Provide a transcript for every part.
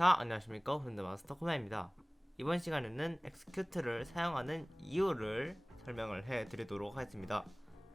자, 안녕하십니까. 훈드 마스터 코나입니다. 이번 시간에는 execute를 사용하는 이유를 설명을 해 드리도록 하겠습니다.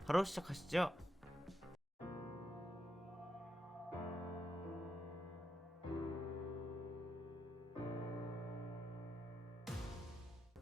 바로 시작하시죠.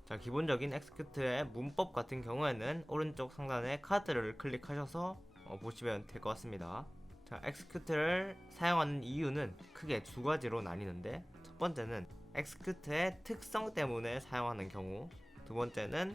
자, 기본적인 execute의 문법 같은 경우에는 오른쪽 상단에 카드를 클릭하셔서 어, 보시면 될 것 같습니다. 자, execute를 사용하는 이유는 크게 두 가지로 나뉘는데 첫 번째는 execute의 특성 때문에 사용하는 경우, 두 번째는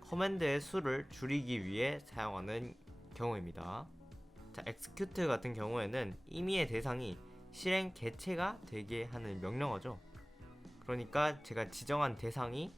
커맨드의 수를 줄이기 위해 사용하는 경우입니다. 자, execute 같은 경우에는 임의의 대상이 실행 개체가 되게 하는 명령어죠. 그러니까 제가 지정한 대상이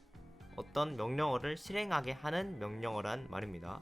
어떤 명령어를 실행하게 하는 명령어란 말입니다.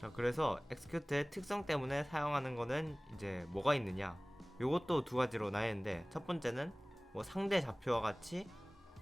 자, 그래서 execute의 특성 때문에 사용하는 거는 이제 뭐가 있느냐? 요것도 두 가지로 나뉘는데 첫 번째는 뭐 상대 좌표와 같이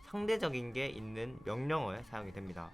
상대적인 게 있는 명령어에 사용이 됩니다.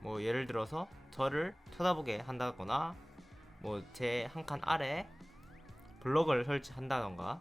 뭐 예를 들어서 저를 쳐다보게 한다거나 뭐 제 한 칸 아래 블럭을 설치한다던가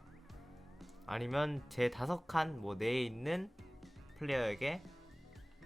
아니면 제 다섯 칸 뭐 내에 있는 플레이어에게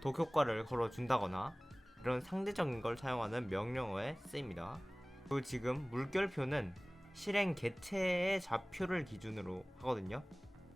독 효과를 걸어 준다거나 이런 상대적인 걸 사용하는 명령어에 쓰입니다. 그리고 지금 물결표는 실행 개체의 좌표를 기준으로 하거든요.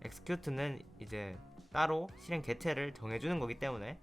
Execute는 이제 따로 실행 개체를 정해주는 거기 때문에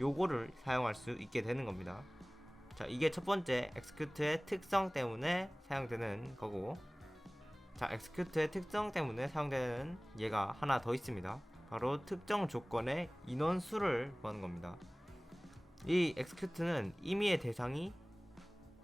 요거를 사용할 수 있게 되는 겁니다. 자, 이게 첫 번째 execute의 특성 때문에 사용되는 거고, 자, execute의 특성 때문에 사용되는 얘가 하나 더 있습니다. 바로 특정 조건의 인원수를 구하는 겁니다. 이 execute는 임의의 대상이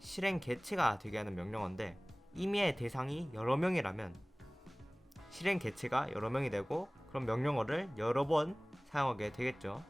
실행 개체가 되게 하는 명령어인데 임의의 대상이 여러 명이라면 실행 개체가 여러 명이 되고 그럼 명령어를 여러 번 사용하게 되겠죠.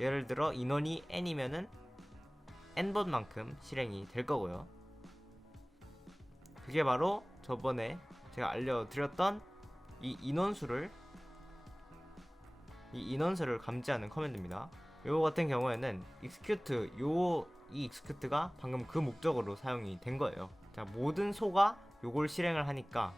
예를 들어 인원이 n이면은 n번만큼 실행이 될 거고요. 그게 바로 저번에 제가 알려드렸던 이 인원수를 이 인원수를 감지하는 커맨드입니다. 요거 같은 경우에는 execute 요 이 execute가 방금 그 목적으로 사용이 된 거예요. 자, 모든 소가 요걸 실행을 하니까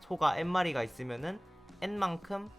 소가 n 마리가 있으면은 n만큼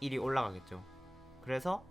1이 올라가겠죠. 그래서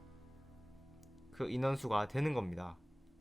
그 인원수가 되는 겁니다.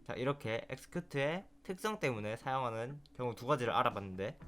자, 이렇게 execute의 특성 때문에 사용하는 경우 두 가지를 알아봤는데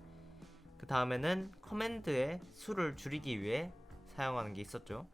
그 다음에는 커맨드의 수를 줄이기 위해 사용하는 게 있었죠.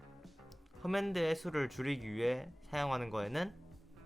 커맨드의 수를 줄이기 위해 사용하는 거에는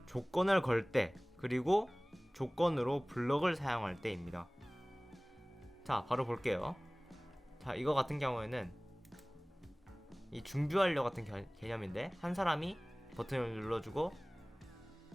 조건을 걸 때 그리고 조건으로 블럭을 사용할 때입니다. 자, 바로 볼게요. 자, 이거 같은 경우에는 이 준비 완료 같은 개, 개념인데 한 사람이 버튼을 눌러주고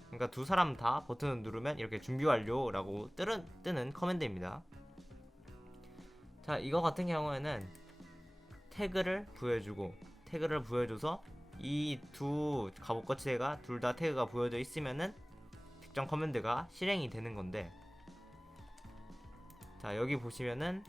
그러니까 두 사람 다 버튼을 누르면 이렇게 준비 완료라고 뜨는, 뜨는 커맨드입니다. 자, 이거 같은 경우에는 태그를 부여해주고 태그를 부여해줘서 이 두 갑옷 거치대가 둘 다 태그가 부여져 있으면은 특정 커맨드가 실행이 되는 건데 자 여기 보시면은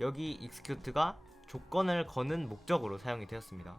여기 execute가 조건을 거는 목적으로 사용이 되었습니다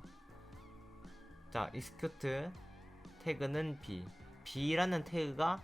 자 execute 태그는 b b라는 태그가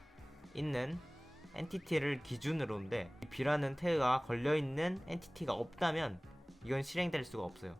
있는 엔티티를 기준으로인데 이 b라는 태그가 걸려 있는 엔티티가 없다면 이건 실행될 수가 없어요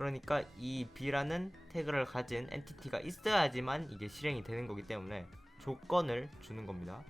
그러니까 이 b라는 태그를 가진 엔티티가 있어야지만 이게 실행이 되는 거기 때문에 조건을 주는 겁니다.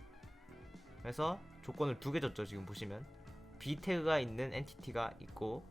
그래서 조건을 두 개 줬죠. 지금 보시면 b 태그가 있는 엔티티가 있고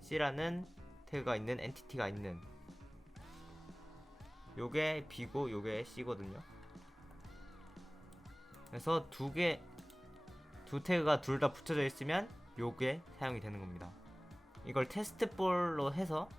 c라는 태그가 있는 엔티티가 있는 요게 b고 요게 c거든요. 그래서 두 개 두 태그가 둘 다 붙여져 있으면 요게 사용이 되는 겁니다. 이걸 테스트볼로 해서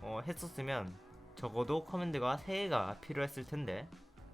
어, 했었으면 적어도 커맨드가 3개가 필요했을 텐데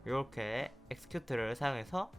이렇게 execute를 사용해서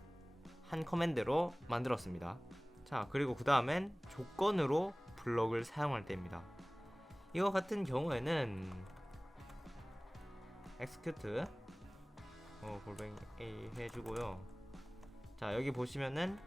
한 커맨드로 만들었습니다. 자 그리고 그 다음엔 조건으로 블럭을 사용할 때입니다. 이거 같은 경우에는 execute 어, 골뱅이 A 해주고요. 자 여기 보시면은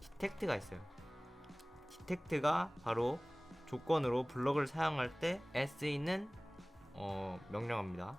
detect가 있어요. detect가 바로 조건으로 블럭을 사용할 때 쓰이는 어, 명령어입니다.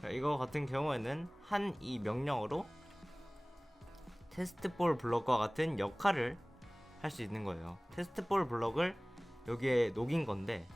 자, 이거 같은 경우에는 한 이 명령어로 테스트볼 블럭과 같은 역할을 할 수 있는 거예요. 테스트볼 블럭을 여기에 녹인 건데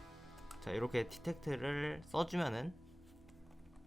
자 이렇게 디텍트를 써주면은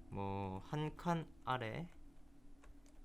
뭐 한 칸 아래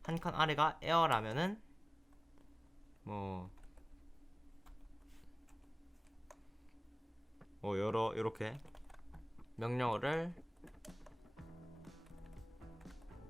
한 칸 아래가 에어라면은 뭐 뭐 여러 이렇게 명령어를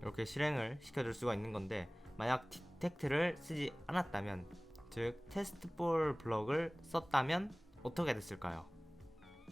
이렇게 실행을 시켜줄 수가 있는 건데 만약 디텍트를 쓰지 않았다면 즉 테스트볼 블럭을 썼다면 어떻게 됐을까요?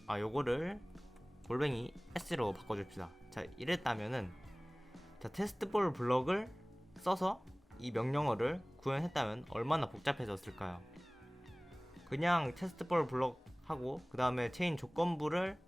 아 요거를 골뱅이 s로 바꿔줍시다. 자 이랬다면은 자 테스트볼 블럭을 써서 이 명령어를 구현했다면 얼마나 복잡해졌을까요? 그냥 테스트볼 블럭 하고 그 다음에 체인 조건부를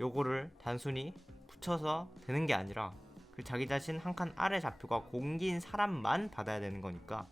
요거를 단순히 붙여서 되는 게 아니라 그 자기 자신 한 칸 아래 좌표가 공기인 사람만 받아야 되는 거니까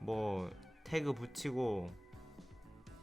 뭐 태그 붙이고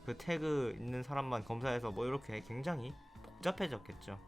그 태그 있는 사람만 검사해서 뭐 이렇게 굉장히 복잡해졌겠죠.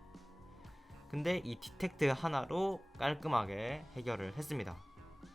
근데 이 디텍트 하나로 깔끔하게 해결을 했습니다.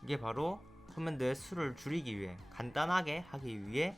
이게 바로 커맨드의 수를 줄이기 위해 간단하게 하기 위해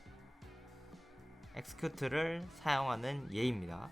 execute를 사용하는 예입니다.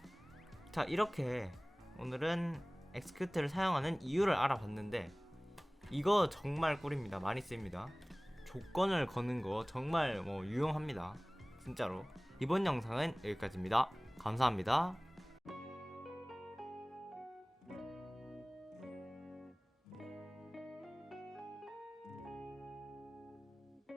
자 이렇게 오늘은 execute를 사용하는 이유를 알아봤는데 이거 정말 꿀입니다. 많이 쓰입니다. 조건을 거는 거 정말 뭐 유용합니다. 진짜로. 이번 영상은 여기까지입니다. 감사합니다.